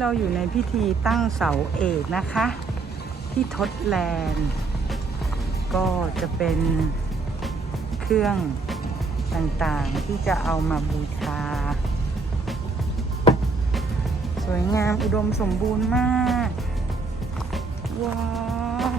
เราอยู่ในพิธีตั้งเสาเอกนะคะ ที่ทดแลนด์ก็จะเป็นเครื่องต่างๆที่จะเอามาบูชา สวยงามอุดมสมบูรณ์มาก ว้าว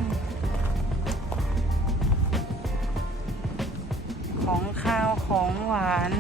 ของข้าวของหวาน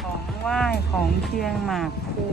ของไหว้ของเทียงหมากภู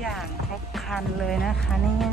อย่างครบครันเลยนะคะเนี่ย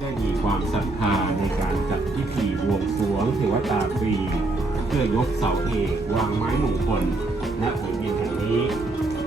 ได้มีความศรัทธาในการจัดพิธีบวงสวงเทวตาตรีเพื่อยกเสาเอกวางไม้มงคลแผ่นดินแห่งนี้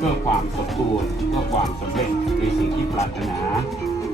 เพื่อความสมบูรณ์เพื่อความสำเร็จในสิ่งที่ปรารถนา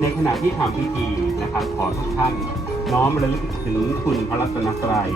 ในขณะที่ทำพิธีนะครับขอทุกท่าน น้อมระลึกถึงคุณพระรัตนตรัย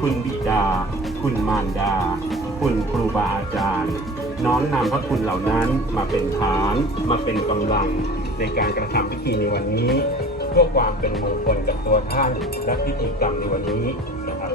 คุณบิดา คุณมารดา คุณครูบาอาจารย์ น้อมนำพระคุณเหล่านั้นมาเป็นฐาน มาเป็นกำลังในการกระทำพิธีในวันนี้ เพื่อความเป็นมงคลกับตัวท่านและพิธีกรรมในวันนี้นะครับ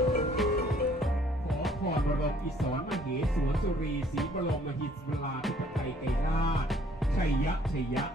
มอิศรมเหสวนสุรีศรีบรมหิสเวลาธิปไตยไกรราชชัยยะชัยยะ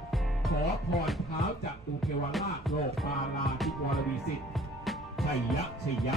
ขอพรเท้าจากอุเทวราชโลกปาลาธิวรวีสิทธิ์ชัยยะชัยยะ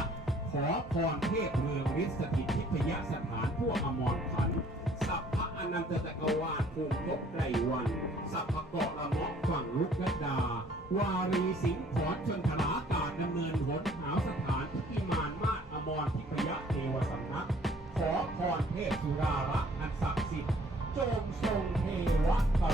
ขอพรเทพเมืองฤทธิ์สถิตทิพยสถานทั่วอมรขันสัพพะอนันตตะกวาลภูมิภพไตรวัน สัพพะเกาะละเมาะฝั่งลุกและดา วารีสิงห์ขอชนทลา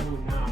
รุณา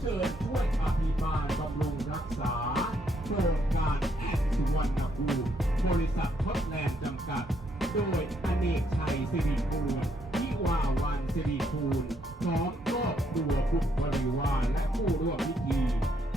เชิญช่วยอภิบาลบำรุงรักษา โครงการแอดสุวรรณภูมิบริษัททดแลนด์จำกัด โดยอเนกชัยสิริภูลทิวาวันสิริภูลพร้อมครอบครัวคุณบริวารและผู้ร่วมพิธี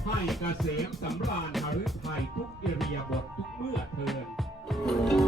ให้เกษมสำราญหฤทัยทุกเอริยบถทุกเมื่อเทิน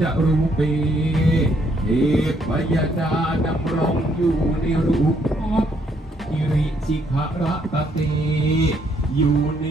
จะรู้ปีเหตุพยาดาดำรงอยู่ในรูปภพกิริชิขระตะเตอยู่ใน